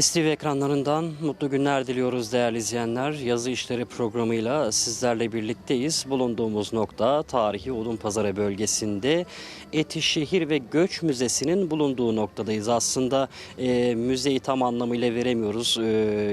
STV ekranlarından mutlu günler diliyoruz değerli izleyenler. Yazı işleri programıyla sizlerle birlikteyiz. Bulunduğumuz nokta tarihi Odunpazarı bölgesinde Etişehir ve Göç Müzesi'nin bulunduğu noktadayız. Aslında e, müzeyi tam anlamıyla veremiyoruz e,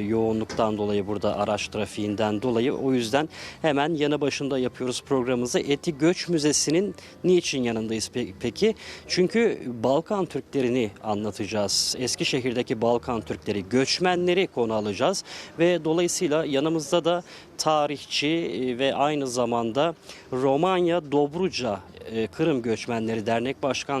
yoğunluktan dolayı burada araç trafiğinden dolayı. O yüzden hemen yanı başında yapıyoruz programımızı. Eti Göç Müzesi'nin niçin yanındayız pe- peki? Çünkü Balkan Türklerini anlatacağız. Eskişehir'deki Balkan Türkleri, göçmenleri konu alacağız ve dolayısıyla yanımızda da tarihçi e, ve aynı zamanda Romanya Dobruca e, Kırım Göçmenleri Dernek Başkan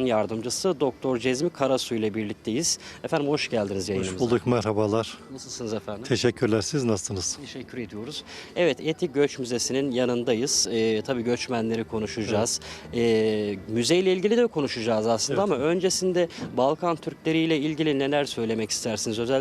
Yardımcısı Doktor Cezmi Karasu ile birlikteyiz. Efendim hoş geldiniz yayınımıza. Hoş bulduk merhabalar. Nasılsınız efendim? Teşekkürler siz nasılsınız? Teşekkür ediyoruz. Evet Eti Göç Müzesi'nin yanındayız. Ee, tabii göçmenleri konuşacağız. Ee, müzeyle ilgili de konuşacağız aslında Evet. ama öncesinde Balkan Türkleri ile ilgili neler söylemek istersiniz? Özellikle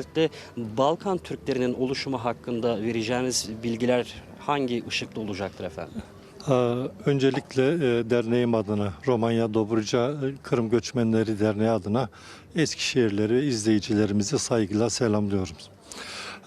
Balkan Türklerinin oluşumu hakkında vereceğiniz bilgiler hangi ışıkta olacaktır efendim? Aa, öncelikle e, derneğim adına Romanya Dobruca Kırım Göçmenleri Derneği adına Eskişehirleri izleyicilerimizi saygıyla selamlıyorum.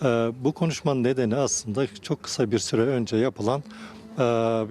Ee, bu konuşmanın nedeni aslında çok kısa bir süre önce yapılan e,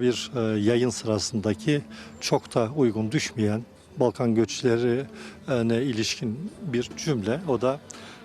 bir e, yayın sırasındaki çok da uygun düşmeyen Balkan göçlerine ilişkin bir cümle. O da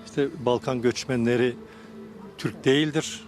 işte Balkan göçmenleri Türk değildir,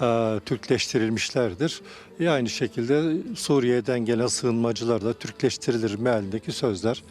e, Türkleştirilmişlerdir. E, aynı şekilde Suriye'den gelen sığınmacılar da Türkleştirilir mealindeki sözler.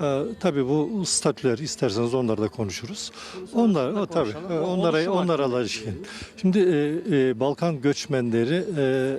E, tabii bu statüler isterseniz onları da konuşuruz. Onlar o, tabii konuşalım. e, onlara onlara ilişkin. Şimdi e, e, Balkan göçmenleri e,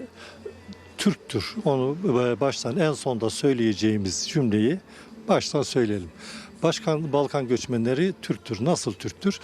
Türktür. Onu e, baştan en sonda söyleyeceğimiz cümleyi baştan söyleyelim. Başkan Balkan göçmenleri Türktür. Nasıl Türktür?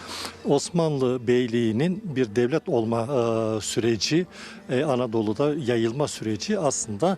Osmanlı Beyliği'nin bir devlet olma e, süreci, e, Anadolu'da yayılma süreci aslında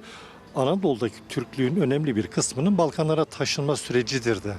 Anadolu'daki Türklüğün önemli bir kısmının Balkanlara taşınma sürecidir de.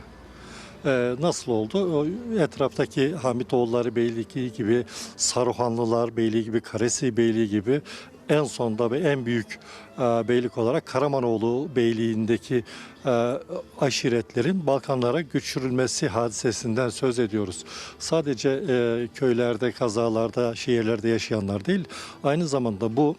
Ee, nasıl oldu? Etraftaki Hamitoğulları Beyliği gibi, Saruhanlılar Beyliği gibi, Karesi Beyliği gibi en sonda ve en büyük beylik olarak Karamanoğlu Beyliği'ndeki e, aşiretlerin Balkanlara göçürülmesi hadisesinden söz ediyoruz. Sadece e, köylerde, kazalarda, şehirlerde yaşayanlar değil, aynı zamanda bu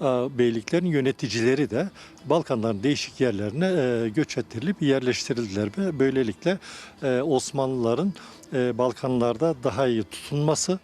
e, beyliklerin yöneticileri de Balkanların değişik yerlerine e, göç ettirilip yerleştirildiler ve böylelikle e, Osmanlıların e, Balkanlarda daha iyi tutunması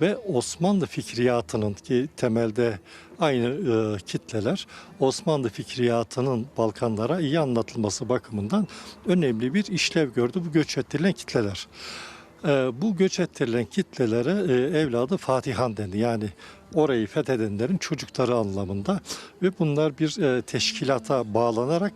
ve Osmanlı fikriyatının ki temelde aynı e, kitleler Osmanlı fikriyatının Balkanlara iyi anlatılması bakımından önemli bir işlev gördü bu göç ettirilen kitleler. E, bu göç ettirilen kitlelere e, evladı Fatihan dendi. Yani orayı fethedenlerin çocukları anlamında ve bunlar bir e, teşkilata bağlanarak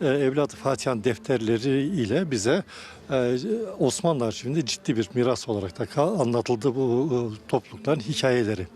e, evladı Fatihan defterleri ile bize e, Osmanlı arşivinde ciddi bir miras olarak da anlatıldı bu e, toplulukların hikayeleri.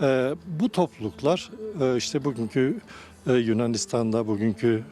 E, bu topluluklar e, işte bugünkü e, Yunanistan'da, bugünkü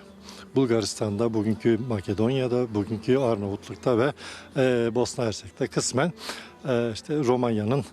Bulgaristan'da, bugünkü Makedonya'da, bugünkü Arnavutluk'ta ve e, Bosna Hersek'te kısmen e, işte Romanya'nın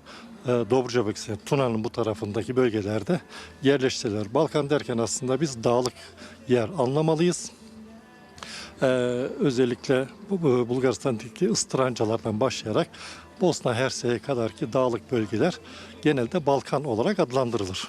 e, Dobruca bölgesi, Tuna'nın bu tarafındaki bölgelerde yerleştiler. Balkan derken aslında biz dağlık yer anlamalıyız. Ee, özellikle bu, bu Bulgaristan'daki ıstırancalardan başlayarak Bosna Hersek'e kadar ki dağlık bölgeler genelde Balkan olarak adlandırılır.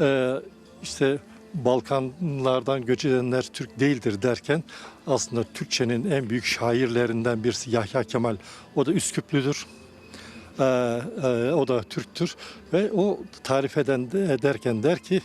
Ee, işte Balkanlardan göç edenler Türk değildir derken aslında Türkçenin en büyük şairlerinden birisi Yahya Kemal o da Üsküplüdür. Ee, e, o da Türktür ve o tarif eden ederken der ki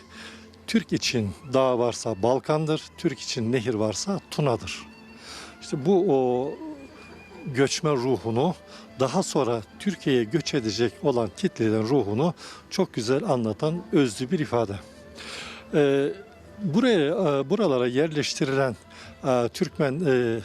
Türk için dağ varsa Balkan'dır, Türk için nehir varsa Tuna'dır. İşte bu o göçmen ruhunu daha sonra Türkiye'ye göç edecek olan kitlelerin ruhunu çok güzel anlatan özlü bir ifade. Ee, buraya e, buralara yerleştirilen e, Türkmen e,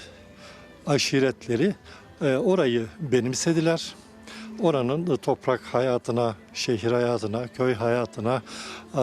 aşiretleri e, orayı benimsediler. Oranın toprak hayatına, şehir hayatına, köy hayatına e,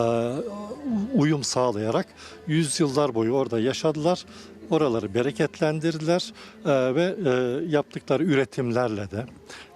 uyum sağlayarak yüzyıllar boyu orada yaşadılar. Oraları bereketlendirdiler e, ve e, yaptıkları üretimlerle de,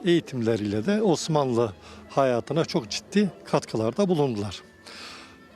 eğitimleriyle de Osmanlı hayatına çok ciddi katkılarda bulundular.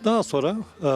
Daha sonra e,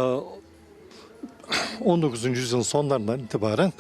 19. yüzyılın sonlarından itibaren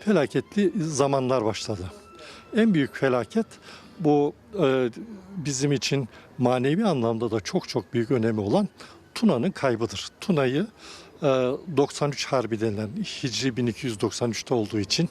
felaketli zamanlar başladı. En büyük felaket Bu e, bizim için manevi anlamda da çok çok büyük önemi olan Tuna'nın kaybıdır. Tuna'yı e, 93 Harbi denilen Hicri 1293'te olduğu için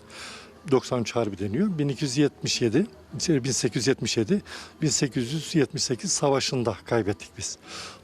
93 Harbi deniyor. 1277 1877 1878 savaşında kaybettik biz.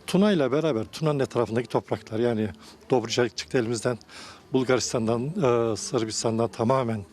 Tuna ile beraber Tuna'nın etrafındaki topraklar yani Dobruca çıktı elimizden Bulgaristan'dan e, Sırbistan'dan tamamen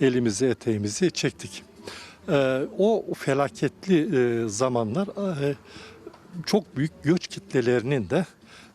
elimizi eteğimizi çektik. E, o felaketli e, zamanlar e, çok büyük göç kitlelerinin de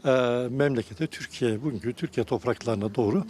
e, memlekete Türkiye bugünkü Türkiye topraklarına doğru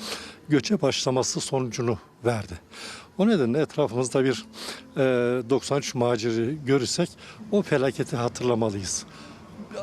göçe başlaması sonucunu verdi. O nedenle etrafımızda bir e, 93 maciri görürsek o felaketi hatırlamalıyız.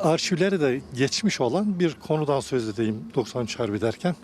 Arşivleri de geçmiş olan bir konudan söz edeyim 93 Harbi derken.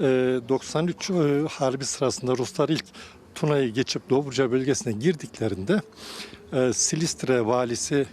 E, 93 e, Harbi sırasında Ruslar ilk Tuna'yı geçip Dobruca bölgesine girdiklerinde e, Silistre valisi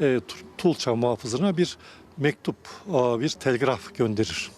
e, Tu- Tulça muhafızına bir mektup, a, bir telgraf gönderir.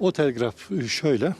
O telgraf e, şöyle,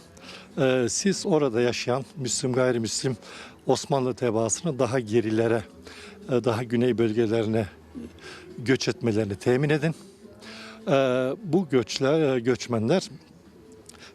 e, siz orada yaşayan Müslüm gayrimüslim Osmanlı tebaasını daha gerilere, e, daha güney bölgelerine göç etmelerini temin edin. E, bu göçler, e, göçmenler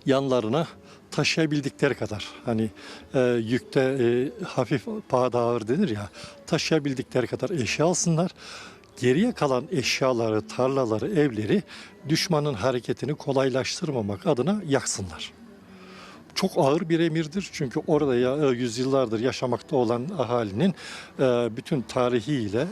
yanlarına taşıyabildikleri kadar hani e, yükte e, hafif pahada ağır denir ya taşıyabildikleri kadar eşya alsınlar. Geriye kalan eşyaları, tarlaları, evleri düşmanın hareketini kolaylaştırmamak adına yaksınlar. Çok ağır bir emirdir çünkü orada ya, e, yüzyıllardır yaşamakta olan ahalinin e, bütün tarihiyle e,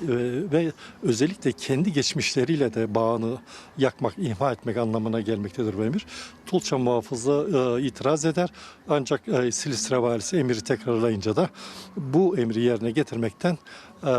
ve özellikle kendi geçmişleriyle de bağını yakmak, imha etmek anlamına gelmektedir bu emir. Tulça muhafızı e, itiraz eder ancak e, Silistre valisi emiri tekrarlayınca da bu emri yerine getirmekten e,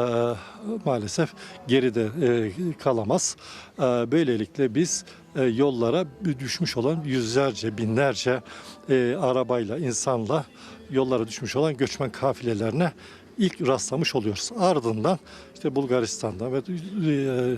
maalesef geride e, kalamaz. E, böylelikle biz e, yollara düşmüş olan yüzlerce, binlerce e, arabayla, insanla yollara düşmüş olan göçmen kafilelerine ilk rastlamış oluyoruz. Ardından işte Bulgaristan'da ve e,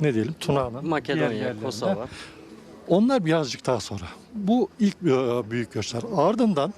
ne diyelim Tuna'nın Makedonya, Kosova. onlar birazcık daha sonra. Bu ilk e, büyük göçler. Ardından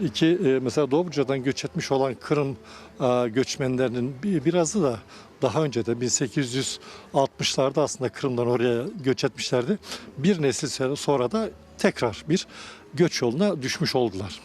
iki e, mesela Dobruca'dan göç etmiş olan Kırım göçmenlerinin bir, birazı da daha önce de 1860'larda aslında Kırım'dan oraya göç etmişlerdi. Bir nesil sonra da tekrar bir göç yoluna düşmüş oldular.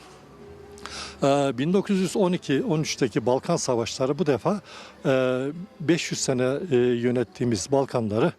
Ee, 1912-13'teki Balkan Savaşları bu defa e, 500 sene e, yönettiğimiz Balkanları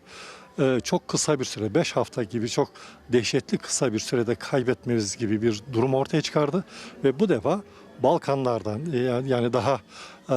e, çok kısa bir süre, 5 hafta gibi çok dehşetli kısa bir sürede kaybetmemiz gibi bir durum ortaya çıkardı. Ve bu defa Balkanlardan e, yani daha e,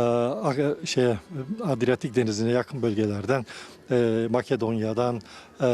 Adriyatik Denizi'ne yakın bölgelerden e, Makedonya'dan e,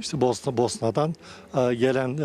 işte Bosna Bosna'dan gelen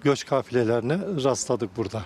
göç kafilelerine rastladık burada.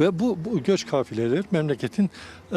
Ve bu, bu göç kafileleri memleketin e,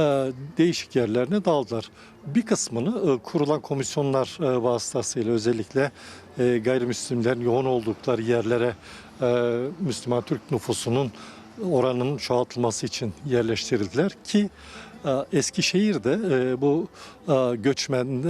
değişik yerlerine dağıldılar. Bir kısmını e, kurulan komisyonlar e, vasıtasıyla özellikle e, gayrimüslimlerin yoğun oldukları yerlere e, Müslüman Türk nüfusunun oranının çoğaltılması için yerleştirildiler ki e, Eskişehir'de e, bu e, göçmen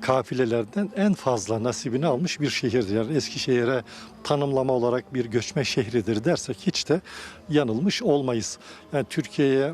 kafilelerden en fazla nasibini almış bir şehirdir. Yani Eskişehir'e tanımlama olarak bir göçme şehridir dersek hiç de yanılmış olmayız. Yani Türkiye'ye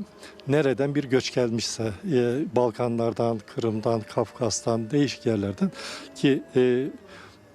nereden bir göç gelmişse e, Balkanlardan, Kırım'dan, Kafkas'tan değişik yerlerden ki e,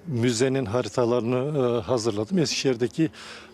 müzenin haritalarını e, hazırladım. Eskişehir'deki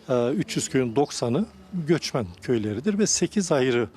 300 köyün 90'ı göçmen köyleridir ve 8 ayrı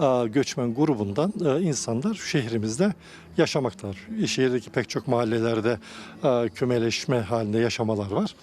e, göçmen grubundan e, insanlar şehrimizde yaşamaktadır. Şehirdeki pek çok mahallelerde e, kümeleşme halinde yaşamalar var.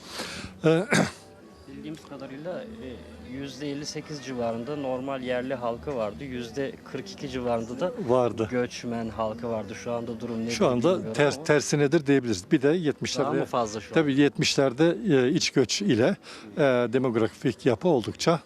E, Bildiğimiz kadarıyla e, %58 civarında normal yerli halkı vardı. %42 civarında da vardı. göçmen halkı vardı. Şu anda durum ne? Şu anda ters, ama tersinedir diyebiliriz. Bir de daha mı 70'lerde fazla şu? Tabii 70'lerde e, iç göç ile e, demografik yapı oldukça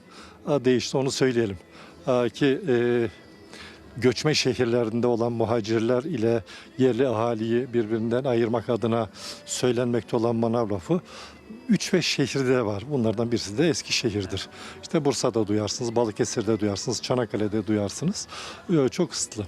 e, değişti onu söyleyelim. Ki göçme şehirlerinde olan muhacirler ile yerli ahaliyi birbirinden ayırmak adına söylenmekte olan manav lafı 3-5 şehirde var. Bunlardan birisi de Eskişehir'dir. İşte Bursa'da duyarsınız, Balıkesir'de duyarsınız, Çanakkale'de duyarsınız. E, çok kısıtlı.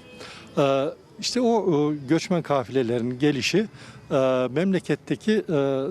E, İşte o e, göçmen kafilelerinin gelişi e, memleketteki e,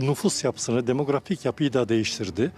nüfus yapısını, demografik yapıyı da değiştirdi.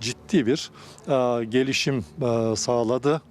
Ciddi bir gelişim sağladı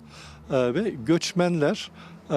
ve göçmenler e,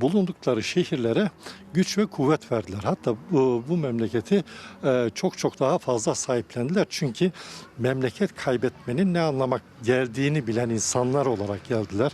bulundukları şehirlere güç ve kuvvet verdiler. Hatta bu, bu memleketi e, çok çok daha fazla sahiplendiler. Çünkü memleket kaybetmenin ne anlamak geldiğini bilen insanlar olarak geldiler.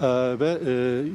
E, ve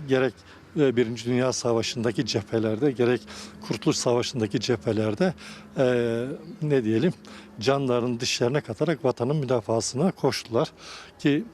gerek Birinci Dünya Savaşı'ndaki cephelerde gerek Kurtuluş Savaşı'ndaki cephelerde e, ne diyelim canlarını dişlerine katarak vatanın müdafasına koştular ki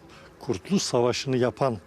Kurtuluş Savaşı'nı yapan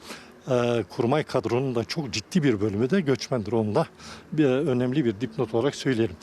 e, kurmay kadronun da çok ciddi bir bölümü de göçmendir. Onu da bir, önemli bir dipnot olarak söyleyelim.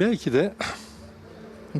Belki de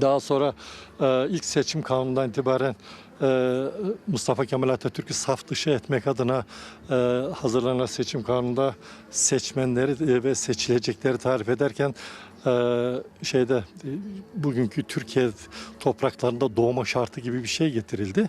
daha sonra e, ilk seçim kanunundan itibaren e, Mustafa Kemal Atatürk'ü saf dışı etmek adına e, hazırlanan seçim kanununda seçmenleri e, ve seçilecekleri tarif ederken e, şeyde e, bugünkü Türkiye topraklarında doğma şartı gibi bir şey getirildi.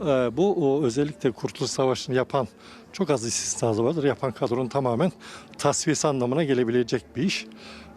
E, bu o, özellikle Kurtuluş Savaşı'nı yapan çok az istisnası vardır. Yapan kadronun tamamen tasfiyesi anlamına gelebilecek bir iş.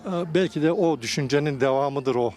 E, belki de o düşüncenin devamıdır o.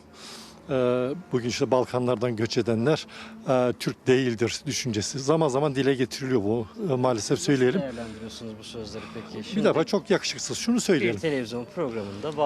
Bugün işte Balkanlardan göç edenler e, Türk değildir düşüncesi. Zaman zaman dile getiriliyor bu maalesef söyleyelim. Değerlendiriyorsunuz bu sözleri peki? Bir Şimdi defa çok yakışıksız. Şunu bir söyleyelim. televizyon programında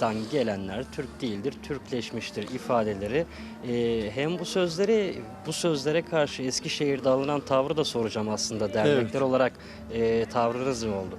Balkan'dan gelenler Türk değildir, Türkleşmiştir ifadeleri. Ee, hem bu sözleri, bu sözlere karşı Eskişehir'de alınan tavrı da soracağım aslında. Dernekler Evet. olarak e, tavrınız ne oldu?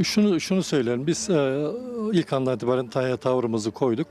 Ee, şunu şunu söylerim. Biz e, ilk andan itibaren ta- tavrımızı koyduk.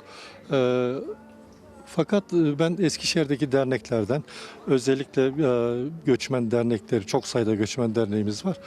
Ee, fakat e, ben Eskişehir'deki derneklerden özellikle e, göçmen dernekleri çok sayıda göçmen derneğimiz var.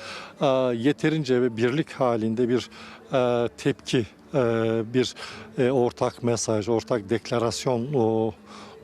Yeterince ve birlik halinde bir e, tepki, e, bir e, ortak mesaj, ortak deklarasyon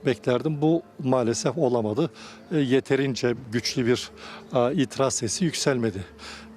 beklerdim. Bu maalesef olamadı. E, yeterince güçlü bir itiraz sesi yükselmedi.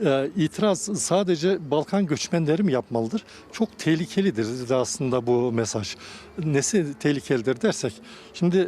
E, itiraz sadece Balkan göçmenleri mi yapmalıdır? Çok tehlikelidir aslında bu mesaj. Nesi tehlikelidir dersek, şimdi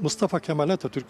Mustafa Kemal Atatürk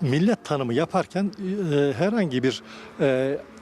millet tanımı yaparken herhangi bir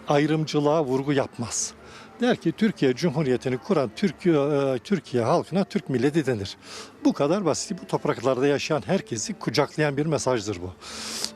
ayrımcılığa vurgu yapmaz. Der ki Türkiye Cumhuriyeti'ni kuran Türkiye, e, Türkiye halkına Türk milleti denir. Bu kadar basit. Bu topraklarda yaşayan herkesi kucaklayan bir mesajdır bu.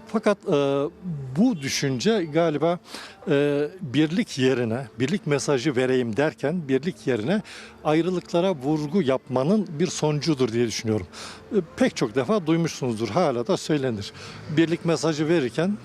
Fakat e, bu düşünce galiba e, birlik yerine, birlik mesajı vereyim derken birlik yerine ayrılıklara vurgu yapmanın bir sonucudur diye düşünüyorum. E, pek çok defa duymuşsunuzdur, hala da söylenir. Birlik mesajı verirken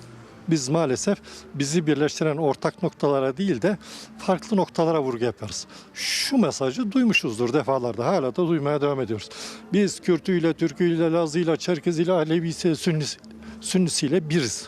biz maalesef bizi birleştiren ortak noktalara değil de farklı noktalara vurgu yaparız. Şu mesajı duymuşuzdur defalarda. Hala da duymaya devam ediyoruz. Biz Kürtüyle, Türküyle, Lazıyla, Çerkeziyle, Alevisi, Sünnisi, Sünnisiyle biriz.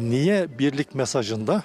Niye birlik mesajında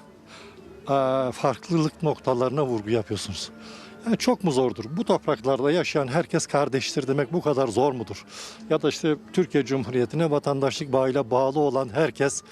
farklılık noktalarına vurgu yapıyorsunuz? Yani çok mu zordur? Bu topraklarda yaşayan herkes kardeştir demek bu kadar zor mudur? Ya da işte Türkiye Cumhuriyeti'ne vatandaşlık bağıyla bağlı olan herkes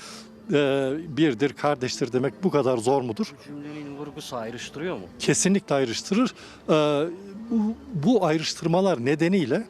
birdir, kardeştir demek bu kadar zor mudur? Cümlenin vurgusu ayrıştırıyor mu? kesinlikle ayrıştırır. Ee, bu, bu ayrıştırmalar nedeniyle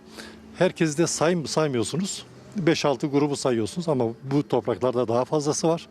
herkesi de say, saymıyorsunuz. 5-6 grubu sayıyorsunuz ama bu topraklarda daha fazlası var.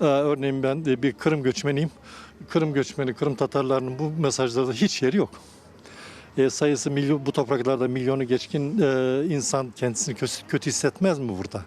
Ee, örneğin ben bir Kırım göçmeniyim. Kırım göçmeni, Kırım Tatarlarının bu mesajlarda hiç yeri yok. Ee, sayısı milyon, bu topraklarda milyonu geçkin e, insan kendisini kötü hissetmez mi burada?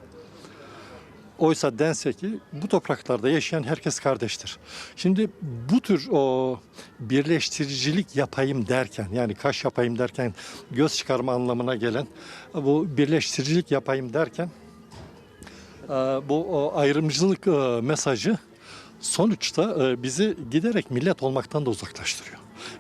Oysa dense ki bu topraklarda yaşayan herkes kardeştir. Şimdi bu tür o birleştiricilik yapayım derken yani kaş yapayım derken göz çıkarma anlamına gelen bu birleştiricilik yapayım derken e, bu ayrımcılık e, mesajı sonuçta e, bizi giderek millet olmaktan da uzaklaştırıyor.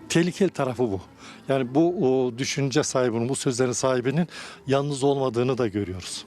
Tehlikeli tarafı bu. Yani bu düşünce sahibinin, bu sözlerin sahibinin yalnız olmadığını da görüyoruz.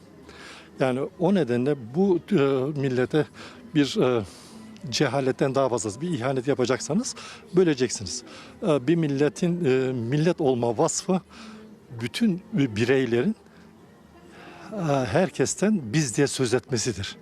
Yani o nedenle bu e, millete bir e, cehaletten daha fazlası bir ihanet yapacaksanız böleceksiniz. E, bir milletin e, millet olma vasfı bütün bireylerin e, herkesten biz diye söz etmesidir.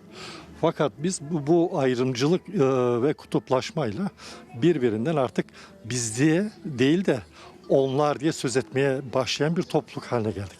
Fakat biz bu, bu ayrımcılık e, ve kutuplaşmayla birbirinden artık biz diye değil de onlar diye söz etmeye başlayan bir topluluk haline geldik.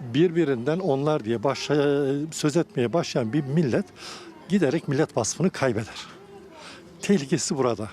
Birbirinden onlar diye başla, söz etmeye başlayan bir millet giderek millet vasfını kaybeder. Tehlikesi burada.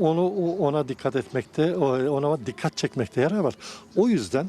Onu ona dikkat etmekte, ona dikkat çekmekte yarar var. O yüzden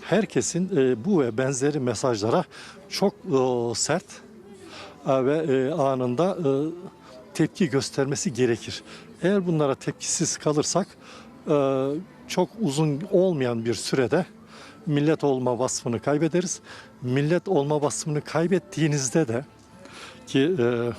herkesin e, bu ve benzeri mesajlara çok e, sert e, ve anında tepki göstermesi gerekir. Eğer bunlara tepkisiz kalırsak çok uzun olmayan bir sürede millet olma vasfını kaybederiz. Millet olma vasfını kaybettiğinizde de ki e,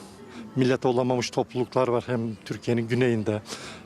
millet olamamış topluluklar var hem Türkiye'nin güneyinde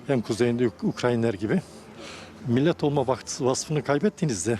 hem kuzeyinde Uk- Ukraynalar gibi. Millet olma vasfını kaybettiğinizde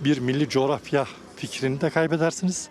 bir milli coğrafya fikrini de kaybedersiniz.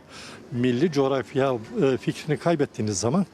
Milli coğrafya e, fikrini kaybettiğiniz zaman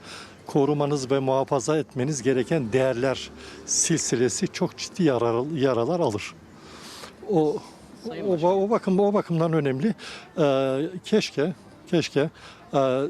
korumanız ve muhafaza etmeniz gereken değerler silsilesi çok ciddi yaralar alır. O Sayın o, o bakım o bakımdan önemli. Ee, keşke keşke e,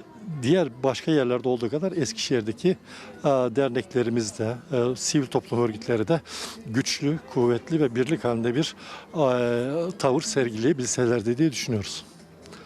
diğer başka yerlerde olduğu kadar Eskişehir'deki e, derneklerimizde, e, sivil toplum örgütleri de güçlü, kuvvetli ve birlik halinde bir e, tavır sergileyebilselerdi diye düşünüyoruz.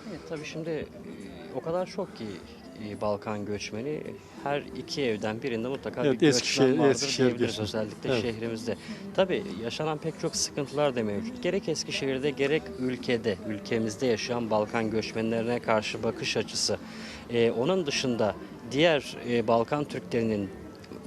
Evet, tabii şimdi e, o kadar çok ki e, Balkan göçmeni her iki evden birinde mutlaka Evet, bir Eskişehir- göçmen vardır Eskişehir diyebiliriz göçmeni. özellikle Evet. şehrimizde. Tabii yaşanan pek çok sıkıntılar da mevcut. Gerek Eskişehir'de gerek ülkede, ülkemizde yaşayan Balkan göçmenlerine karşı bakış açısı. E, onun dışında diğer e, Balkan Türklerinin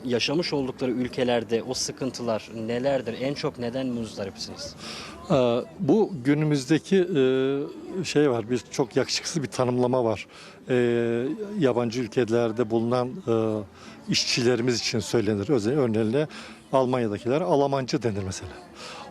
yaşamış oldukları ülkelerde o sıkıntılar nelerdir? En çok neden muzdaripsiniz? Ee, Bu günümüzdeki e, şey var, bir çok yakışıksız bir tanımlama var. Ee, Yabancı ülkelerde bulunan e, işçilerimiz için söylenir. Örneğin Almanya'dakiler Almancı denir mesela.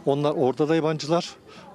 Onlar orada da yabancılar,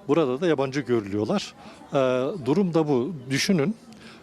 burada da yabancı görülüyorlar. Ee, Durum da bu. Düşünün,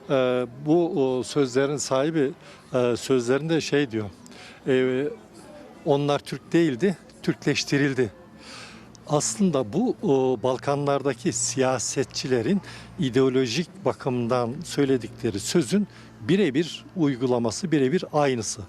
e, bu sözlerin sahibi sözlerinde şey diyor, e, onlar Türk değildi, Türkleştirildi aslında bu Balkanlardaki siyasetçilerin ideolojik bakımdan söyledikleri sözün birebir uygulaması, birebir aynısı.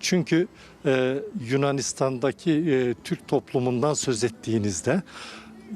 Çünkü e, Yunanistan'daki e, Türk toplumundan söz ettiğinizde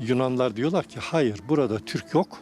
Yunanlar diyorlar ki hayır burada Türk yok,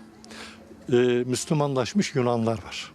e, Müslümanlaşmış Yunanlar var.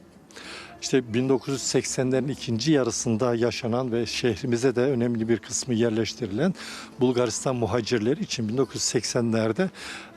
İşte 1980'lerin ikinci yarısında yaşanan ve şehrimize de önemli bir kısmı yerleştirilen Bulgaristan muhacirleri için 1980'lerde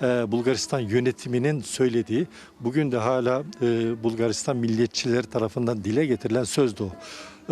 e, Bulgaristan yönetiminin söylediği, bugün de hala e, Bulgaristan milliyetçileri tarafından dile getirilen sözdü o.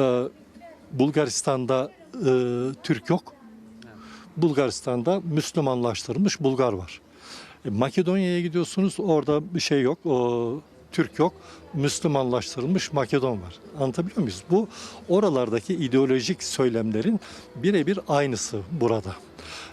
E, Bulgaristan'da Türk yok, Bulgaristan'da Müslümanlaştırılmış Bulgar var. Makedonya'ya gidiyorsunuz orada bir şey yok. O, Türk yok. Müslümanlaştırılmış Makedon var. Anlatabiliyor muyuz? Bu oralardaki ideolojik söylemlerin birebir aynısı burada.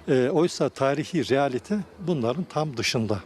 E, oysa tarihi realite bunların tam dışında.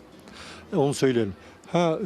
E, onu söyleyelim. Ha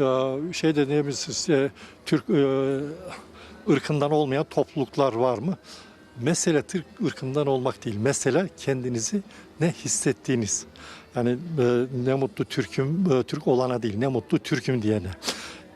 e, şey de diyebilirsiniz, e, Türk e, ırkından olmayan topluluklar var mı? Mesele Türk ırkından olmak değil. Mesele kendinizi ne hissettiğiniz. Yani e, ne mutlu Türk'üm, e, Türk olana değil, ne mutlu Türk'üm diyene.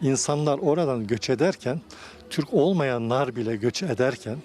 İnsanlar oradan göç ederken, Türk olmayanlar bile göç ederken,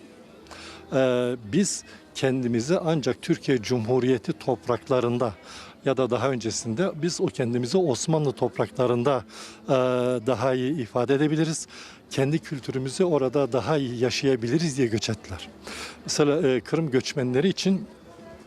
e, biz kendimizi ancak Türkiye Cumhuriyeti topraklarında ya da daha öncesinde biz o kendimizi Osmanlı topraklarında e, daha iyi ifade edebiliriz. Kendi kültürümüzü orada daha iyi yaşayabiliriz diye göç ettiler. Mesela e, Kırım göçmenleri için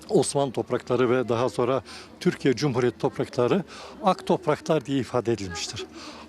Osmanlı toprakları ve daha sonra Türkiye Cumhuriyeti toprakları ak topraklar diye ifade edilmiştir.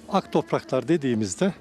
Ak topraklar dediğimizde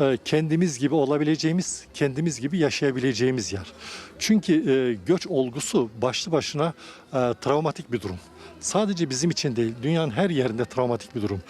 e, kendimiz gibi olabileceğimiz, kendimiz gibi yaşayabileceğimiz yer. Çünkü e, göç olgusu başlı başına e, travmatik bir durum. Sadece bizim için değil, dünyanın her yerinde travmatik bir durum.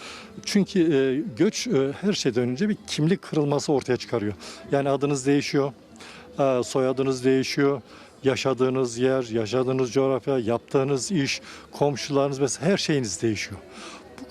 Çünkü göç her şeyden önce bir kimlik kırılması ortaya çıkarıyor. Yani adınız değişiyor, soyadınız değişiyor, yaşadığınız yer, yaşadığınız coğrafya, yaptığınız iş, komşularınız vesaire her şeyiniz değişiyor.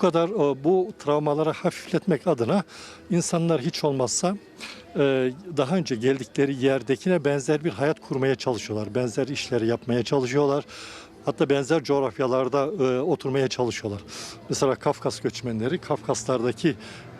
Kadar e, bu travmaları hafifletmek adına insanlar hiç olmazsa e, daha önce geldikleri yerdekine benzer bir hayat kurmaya çalışıyorlar. Benzer işleri yapmaya çalışıyorlar. Hatta benzer coğrafyalarda e, oturmaya çalışıyorlar. Mesela Kafkas göçmenleri Kafkaslardaki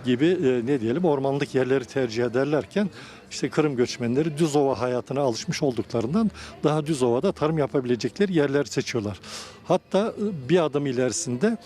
gibi ne diyelim ormanlık yerleri tercih ederlerken işte Kırım göçmenleri düz ova hayatına alışmış olduklarından daha düz ovada tarım yapabilecekleri yerler seçiyorlar. Hatta e, bir adım ilerisinde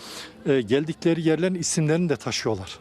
e, geldikleri yerlerin isimlerini de taşıyorlar.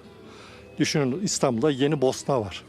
Düşünün İstanbul'da Yeni Bosna var.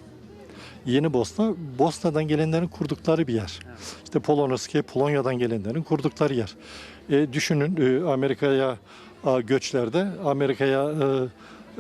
Yeni Bosna, Bosna'dan gelenlerin kurdukları bir yer. İşte Polonezki, Polonya'dan gelenlerin kurdukları yer. E, düşünün e, Amerika'ya göçlerde, Amerika'ya e,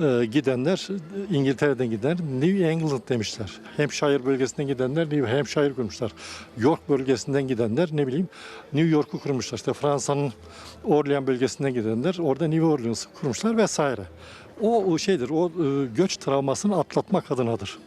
e, gidenler, İngiltere'den gidenler New England demişler. Hampshire bölgesinden gidenler New Hampshire kurmuşlar. York bölgesinden gidenler ne bileyim New York'u kurmuşlar. İşte Fransa'nın Orleans bölgesinden gidenler orada New Orleans'ı kurmuşlar vesaire. O, o şeydir, o e, göç travmasını atlatmak adınadır.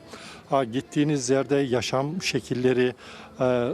Ha, gittiğiniz yerde yaşam şekilleri, e,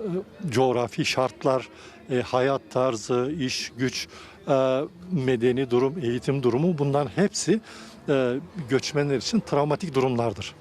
coğrafi şartlar, e, hayat tarzı, iş, güç, e, medeni durum, eğitim durumu bunların hepsi e, göçmenler için travmatik durumlardır.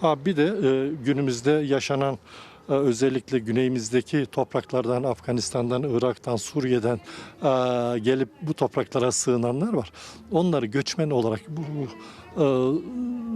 Ha, bir de e, günümüzde yaşanan e, özellikle güneyimizdeki topraklardan, Afganistan'dan, Irak'tan, Suriye'den gelip bu topraklara sığınanlar var. Onları göçmen olarak bu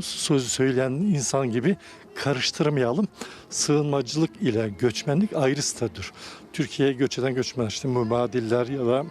sözü söyleyen insan gibi karıştırmayalım. Sığınmacılık ile göçmenlik ayrı statüdür. Türkiye'ye göç eden göçmenler, işte mübadiller ya da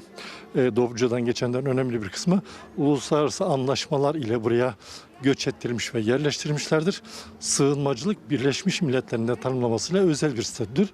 e, Dobruca'dan geçenlerin önemli bir kısmı uluslararası anlaşmalar ile buraya göç ettirilmiş ve yerleştirilmişlerdir. Sığınmacılık Birleşmiş Milletler'in de tanımlamasıyla özel bir statüdür.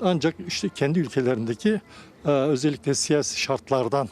Ancak işte kendi ülkelerindeki e, özellikle siyasi şartlardan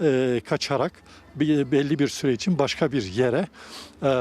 e, kaçarak belli bir süre için başka bir yere e,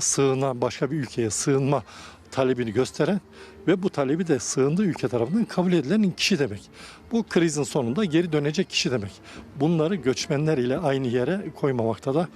sığınan, başka bir ülkeye sığınma talebini gösteren ve bu talebi de sığındığı ülke tarafından kabul edilen kişi demek. Bu krizin sonunda geri dönecek kişi demek. Bunları göçmenler ile aynı yere koymamakta da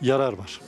yarar var.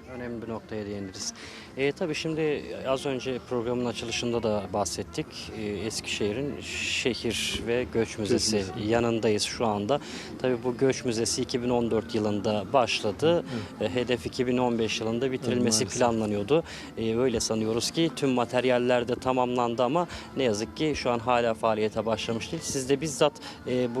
Önemli bir noktaya değiniriz. E, tabii şimdi az önce programın açılışında da bahsettik. E, Eskişehir'in şehir ve göç müzesi yanındayız şu anda. Tabii bu göç müzesi 2014 yılında başladı. E, hedef 2015 yılında bitirilmesi maalesef. planlanıyordu. E, öyle sanıyoruz ki tüm materyaller de tamamlandı ama ne yazık ki şu an hala faaliyete başlamış değil. Siz de bizzat e, bu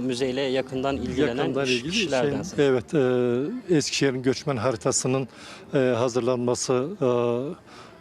müzeyle yakından ilgilenen Yakından ilgili kişilerdensiniz. şey, evet e, Eskişehir'in göçmen haritasının e, hazırlanması e,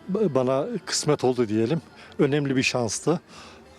bana kısmet oldu diyelim. Önemli bir şanstı.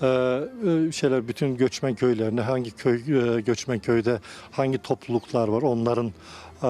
E, e, şeyler bütün göçmen köylerine hangi köy e, göçmen köyde hangi topluluklar var onların e,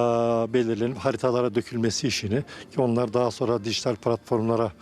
belirlenip haritalara dökülmesi işini ki onlar daha sonra dijital platformlara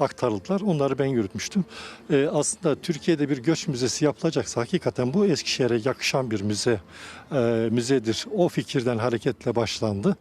aktarıldılar. Onları ben yürütmüştüm. E, aslında Türkiye'de bir göç müzesi yapılacaksa hakikaten bu Eskişehir'e yakışan bir müze e, müzedir. O fikirden hareketle başlandı.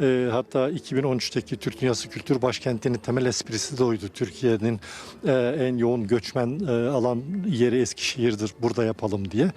E, hatta 2013'teki Türk Dünyası Kültür Başkenti'nin temel esprisi de oydu. Türkiye'nin e, en yoğun göçmen e, alan yeri Eskişehir'dir. Burada yapalım diye.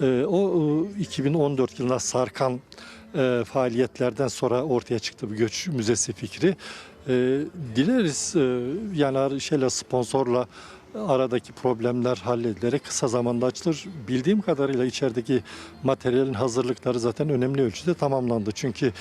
E, o e, 2014 yılına sarkan e, faaliyetlerden sonra ortaya çıktı bu göç müzesi fikri. E, dileriz e, yani şeyle sponsorla aradaki problemler halledilerek kısa zamanda açılır. Bildiğim kadarıyla içerideki materyalin hazırlıkları zaten önemli ölçüde tamamlandı. Çünkü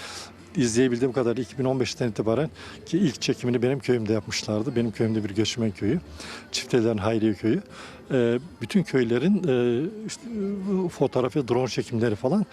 izleyebildiğim kadarıyla 2015'ten itibaren ki ilk çekimini benim köyümde yapmışlardı. Benim köyümde bir göçmen köyü. Çiftelerin Hayriye köyü. E, bütün köylerin e, fotoğrafı, drone çekimleri falan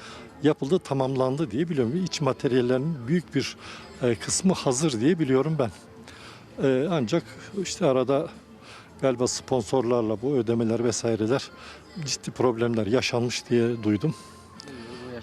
yapıldı, tamamlandı diye biliyorum. İç materyallerin büyük bir e, kısmı hazır diye biliyorum ben. E, ancak işte arada galiba sponsorlarla bu ödemeler vesaireler ciddi problemler yaşanmış diye duydum.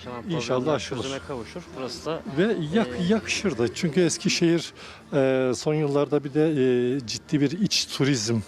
Yaşanan İnşallah aşılır. çözüme kavuşur. Burası da Ve yak, Ee, yakışır da çünkü Eskişehir e, son yıllarda bir de e, ciddi bir iç turizm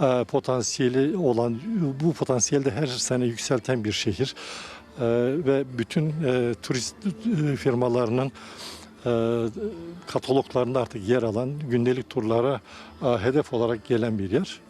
e, potansiyeli olan bu potansiyeli de her sene yükselten bir şehir. E, ve bütün e, turist e, firmalarının e, kataloglarında artık yer alan gündelik turlara e, hedef olarak gelen bir yer.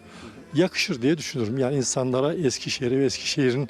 Yakışır diye düşünüyorum. Yani insanlara Eskişehir'i ve Eskişehir'in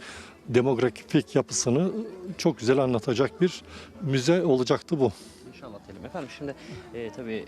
demografik yapısını çok güzel anlatacak bir müze olacaktı bu. İnşallah diyelim efendim. Şimdi e, tabii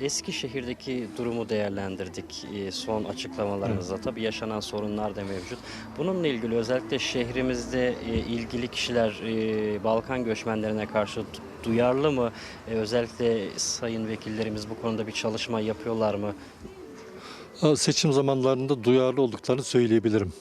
Eskişehir'deki durumu değerlendirdik e, son açıklamalarınızda. Tabii yaşanan sorunlar da mevcut. Bununla ilgili özellikle şehrimizde e, ilgili kişiler e, Balkan göçmenlerine karşı du- duyarlı mı? E, özellikle sayın vekillerimiz bu konuda bir çalışma yapıyorlar mı? Seçim zamanlarında duyarlı olduklarını söyleyebilirim.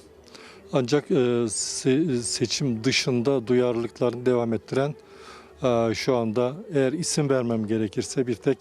Ancak e, se- seçim dışında duyarlılıklarını devam ettiren e, şu anda eğer isim vermem gerekirse bir tek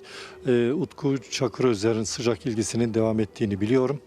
e, Utku Çakırözer'in sıcak ilgisinin devam ettiğini biliyorum.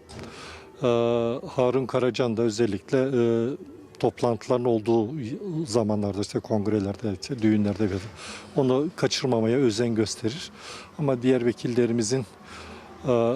Harun Karacan da özellikle toplantıların olduğu zamanlarda işte kongrelerde, işte düğünlerde onu kaçırmamaya özen gösterir. Ama diğer vekillerimizin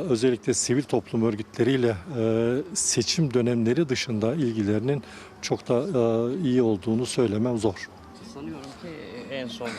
özellikle sivil toplum örgütleriyle e, seçim dönemleri dışında ilgilerinin çok da e, iyi olduğunu söylemem zor. Sanıyorum ki en son e,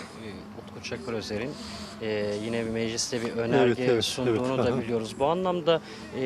Utku Çakırözer'in e, yine bir mecliste bir önerge Evet, evet, sunduğunu evet. da biliyoruz. Bu anlamda e,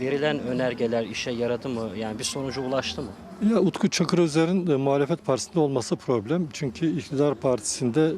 verilen önergeler işe yaradı mı? Yani bir sonuca ulaştı mı? Ya Utku Çakırözer'in e, muhalefet partisinde olması problem. Çünkü iktidar partisinde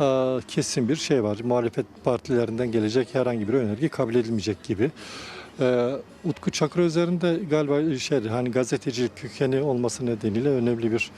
e, kesin bir şey var. Muhalefet partilerinden gelecek herhangi bir önerge kabul edilmeyecek gibi. E, Utku Çakırözer'in de galiba şey hani gazetecilik kökeni olması nedeniyle önemli bir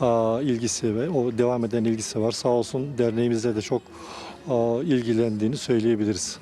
e, ilgisi ve o devam eden ilgisi var. Sağ olsun derneğimizde de çok ilgilendiğini söyleyebiliriz.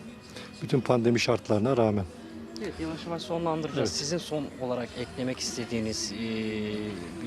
Bütün pandemi şartlarına rağmen. Evet yavaş yavaş sonlandıracağız. Evet. Sizin son olarak eklemek istediğiniz e,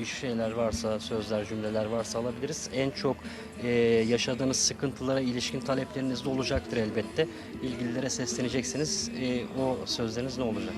bir şeyler varsa, sözler, cümleler varsa alabiliriz. En çok e, yaşadığınız sıkıntılara ilişkin talepleriniz de olacaktır elbette. İlgililere sesleneceksiniz. E, o sözleriniz ne olacak?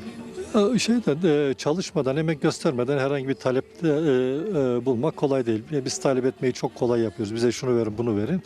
Şeyden e, çalışmadan, emek göstermeden herhangi bir talepte e, e, bulmak kolay değil. E, Biz talep etmeyi çok kolay yapıyoruz. Bize şunu verin, bunu verin.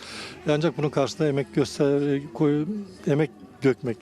Ancak bunun karşısında emek göster, koy, emek dökmek,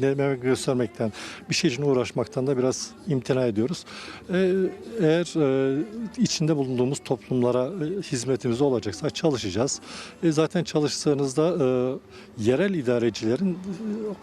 yani göstermekten, bir şey için uğraşmaktan da biraz imtina ediyoruz. E, Eğer e, içinde bulunduğumuz toplumlara e, hizmetimiz olacaksa çalışacağız. E, Zaten çalıştığınızda yerel idarecilerin il-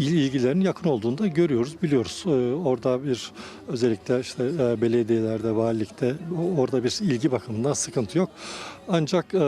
ilgilerinin yakın olduğunu da görüyoruz, biliyoruz. Ee, Orada bir özellikle işte e, belediyelerde, valilikte orada bir ilgi bakımından sıkıntı yok. Ancak e,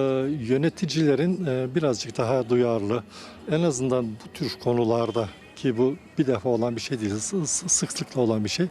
yöneticilerin e, birazcık daha duyarlı, en azından bu tür konularda ki bu bir defa olan bir şey değil, sı- sı- sıklıkla olan bir şey.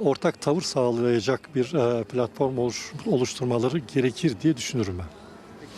Ortak tavır sağlayacak bir platform oluş- oluşturmaları gerekir diye düşünürüm ben.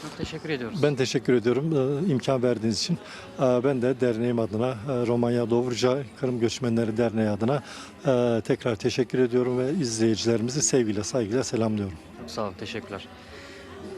Çok teşekkür ediyoruz. Ben teşekkür ediyorum e, imkan verdiğiniz için. E, Ben de derneğim adına, e, Romanya Doğruca Kırım Göçmenleri Derneği adına e, tekrar teşekkür ediyorum ve izleyicilerimizi sevgiyle, saygıyla selamlıyorum. Çok sağ olun, teşekkürler.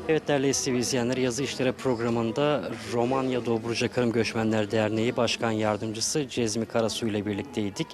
Evet değerli STV izleyenler, Yazı İşleri programında Romanya Dobruca Kırım Göçmenler Derneği Başkan Yardımcısı Cezmi Karasu ile birlikteydik.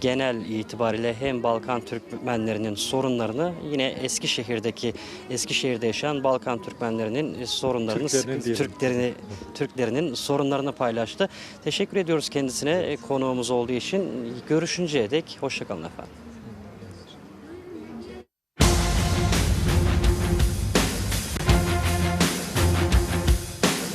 Genel itibariyle hem Balkan Türkmenlerinin sorunlarını yine Eskişehir'deki Eskişehir'de yaşayan Balkan Türkmenlerinin sorunlarını, diyelim. Türklerini, Türklerinin sorunlarını paylaştı. Teşekkür ediyoruz kendisine e, konuğumuz olduğu için. Görüşünceye dek hoşçakalın efendim.